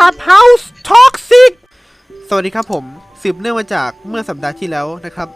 Clubhouse Toxic สวัสดีครับผมสืบเนื่องมาจากเมื่อสัปดาห์ที่แล้วนะครับ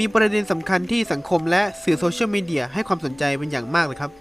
มีประเด็นสำคัญที่สังคมและสื่อโซเชียลมีเดียให้ความสนใจเป็นอย่างมากเลยครับ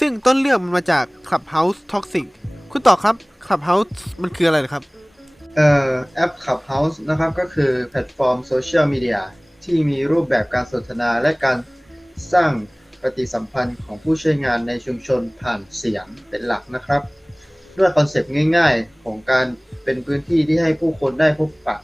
ซึ่งต้นเรื่องมันมาจาก Clubhouse Toxic คุณต่อครับ Clubhouse มันคืออะไรนะครับเอ่อแอป Clubhouse นะครับก็คือแพลตฟอร์มโซเชียลมีเดียที่มีรูปแบบการสนทนาและการสร้างปฏิสัมพันธ์ของผู้ใช้งานในชุมชนผ่านเสียงเป็นหลักนะครับ ด้วยคอนเซปต์ง่าย ๆ ของการเป็นพื้นที่ที่ให้ผู้คนได้พบปะ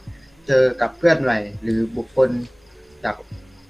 เจอกับเพื่อนใหม่ หรือบุคคลจาก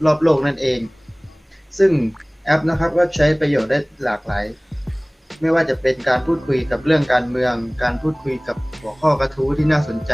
รอบโลกนั่นเอง ซึ่งแอปนะครับก็ใช้ประโยชน์ได้หลากหลาย ไม่ว่าจะเป็นการพูดคุยกับเรื่องการเมือง การพูดคุยกับหัวข้อกระทู้ที่น่าสนใจ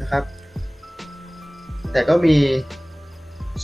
นะครับ แต่ก็มี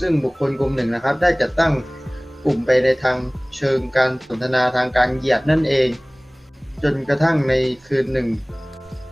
ซึ่งบุคคลกลุ่มหนึ่งนะครับ ได้จัดตั้งกลุ่มไปในทางเชิงการสนทนาทางการเหยียดนั่นเอง จนกระทั่งในคืนหนึ่ง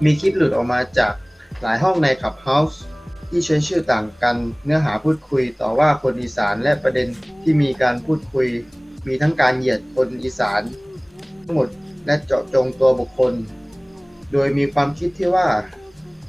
มีคลิปหลุดออกมาจากหลายห้องในขับเฮาส์ที่ใช้ชื่อต่างกันเนื้อหาพูดคุยต่อว่าคนอีสานและประเด็นที่มีการพูดคุย มีทั้งการเหยียดคนอีสาน ทั้งหมดและเจาะจงตัวบุคคล โดยมีความคิดที่ว่า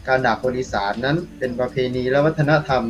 การด่าคนอีสานนั้นเป็นประเพณีและวัฒนธรรม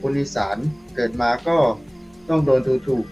คนอีสานเกิดมาก็ต้องโดนดูถูก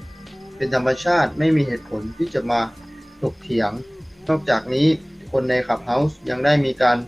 เป็นธรรมชาติไม่มีเหตุผลที่จะมาถกเถียง นอกจากนี้คนในขับเฮาส์ยังได้มีการ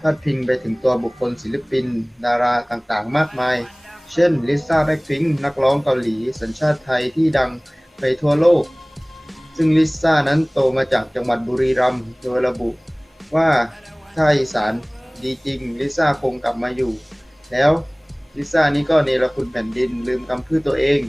พาดพิงไปถึงตัวบุคคลศิลปิน ดาราต่างๆ มากมาย เช่นลิซ่าแบ็คพิงนักร้องเกาหลี สัญชาติไทยที่ดังไปทั่วโลก ซึ่งลิซ่านั้นโตมาจากจังหวัดบุรีรัมย์โดยระบุว่าถ้าอีสานดีจริงลิซ่าคงกลับมาอยู่ แล้วลิซ่านี่ก็เนรคุณแผ่นดินลืมกำพืชตัวเอง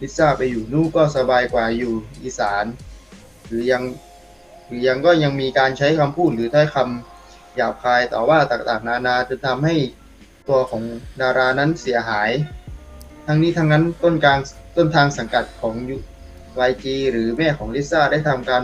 ลิซ่าไปอยู่นู่นก็สบายกว่าอยู่อีสาน หรือยัง หรือยังก็ยังมีการใช้คำพูดหรือถ้อยคำหยาบคายต่อว่าต่างๆ นานาจนทำให้ตัวของดารานั้นเสียหาย ทั้งนี้ทั้งนั้นต้นกลางต้นทางสังกัดของยุ YG หรือแม่ของลิซ่าได้ทำการ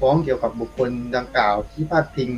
ฟ้องเกี่ยวกับบุคคลดังกล่าวที่พาดพิง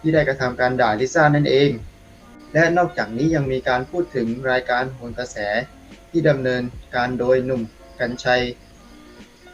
ที่ได้กระทำการด่าลิซ่านั่นเอง และนอกจากนี้ยังมีการพูดถึงรายการโหนกระแสที่ดำเนินการโดยหนุ่มกัญชัย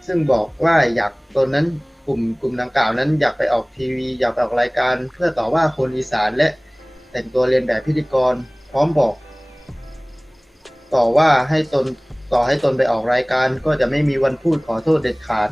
ซึ่งบอกว่าอยากตนนั้น กลุ่มกลุ่มดังกล่าวนั้นอยากไปออกทีวี อยากไปออกรายการ เพื่อต่อว่าคนอีสานและแต่งตัวเรียนแบบพิธีกร พร้อมบอก ต่อว่าให้ตนต่อให้ตนไปออกรายการ ก็จะไม่มีวันพูดขอโทษเด็ดขาด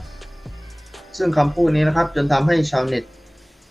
ซึ่งคำพูดนี้นะครับ จนทำให้ชาวเน็ต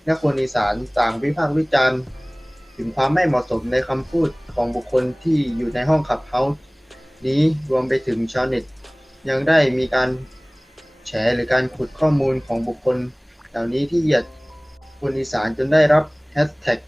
และคนอีสานต่างวิพากษ์วิจารณ์ ถึงความไม่เหมาะสมในคำพูดของบุคคลที่อยู่ในห้องขับเฮาส์นี้รวมไปถึงชาวเน็ต ยังได้มีการ แฉหรือการขุดข้อมูลของบุคคล เหล่านี้ที่เหยียดคนอีสานจนได้รับแฮชแท็ก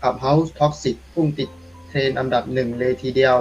ขับเฮาส์ท็อกซิกพุ่งติดเทรนอันดับหนึ่งเลยทีเดียว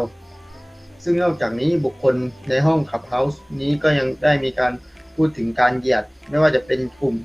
ซึ่งนอกจากนี้บุคคลในห้องขับเฮาส์นี้ก็ยังได้มีการพูดถึงการเหยียด ไม่ว่าจะเป็นกลุ่ม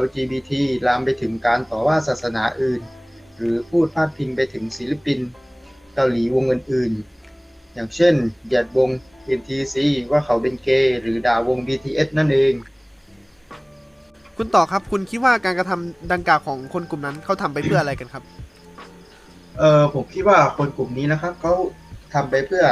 LGBT ลามไปถึงการต่อว่าศาสนาอื่น หรือพูดพาดพิงไปถึงศิลปิน เกาหลีวงอื่นๆ อย่างเช่นเหยียดวง NTC ว่าเขาเป็นเกย์หรือด่าวง BTS นั่นเอง คุณต่อครับคุณคิดว่าการกระทำดังกล่าวของคนกลุ่มนั้นเขาทำไปเพื่ออะไรกันครับ เออผมคิดว่าคนกลุ่มนี้นะครับเขาทำไปเพื่อ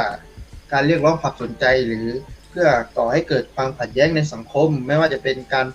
การเรียกร้องความสนใจหรือเพื่อก่อให้เกิดความขัดแย้งในสังคม ไม่ว่าจะเป็นการ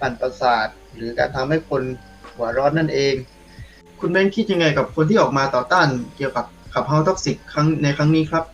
ปั่นประสาท หรือการทำให้คนหัวร้อนนั่นเอง คุณเบนคิดยังไงกับคนที่ออกมาต่อต้านเกี่ยวกับขับเฮาท็อกซิกครั้งในครั้งนี้ครับ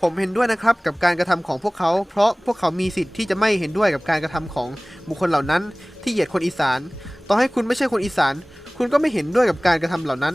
ผมเห็นด้วยนะครับกับการกระทำของพวกเขา เพราะพวกเขามีสิทธิ์ที่จะไม่เห็นด้วยกับการกระทำของบุคคลเหล่านั้น ที่เหยียดคนอีสาน ต่อให้คุณไม่ใช่คนอีสาน คุณก็ไม่เห็นด้วยกับการกระทำเหล่านั้น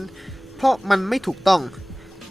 เพราะมันไม่ถูกต้อง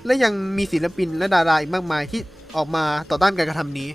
และยังมีศิลปินและดาราอีกมากมายที่ออกมาต่อต้านการกระทำนี้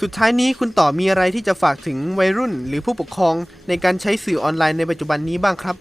สุดท้ายนี้คุณต่อมีอะไรที่จะฝากถึงวัยรุ่น หรือผู้ปกครองในการใช้สื่อออนไลน์ในปัจจุบันนี้บ้างครับ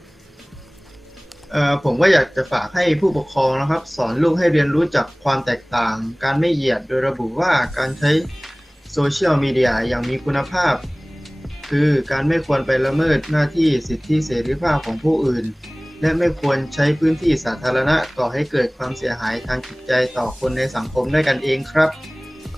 ผมก็อยากจะฝากให้ผู้ปกครองนะครับ สอนลูกให้เรียนรู้จากความแตกต่าง การไม่เหยียดโดยระบุว่าการใช้โซเชียลมีเดียอย่างมีคุณภาพ คือการไม่ควรไปละเมิดหน้าที่สิทธิเสรีภาพของผู้อื่น และไม่ควรใช้พื้นที่สาธารณะก่อให้เกิดความเสียหายทางจิตใจต่อคนในสังคมด้วยกันเองครับ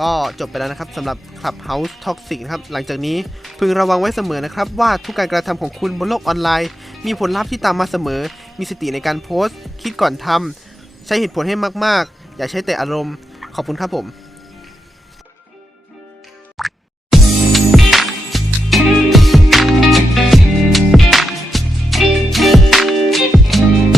ก็จบไปแล้วนะครับสำหรับ Clubhouse Toxic นะครับหลังจากนี้พึงระวังไว้เสมอนะครับ ว่าทุกการกระทำของคุณบนโลกออนไลน์ มีผลลัพธ์ที่ตามมาเสมอ มีสติในการโพสต์ คิดก่อนทำใช้เหตุผลให้มากๆ อย่าใช้แต่อารมณ์ ขอบคุณครับผม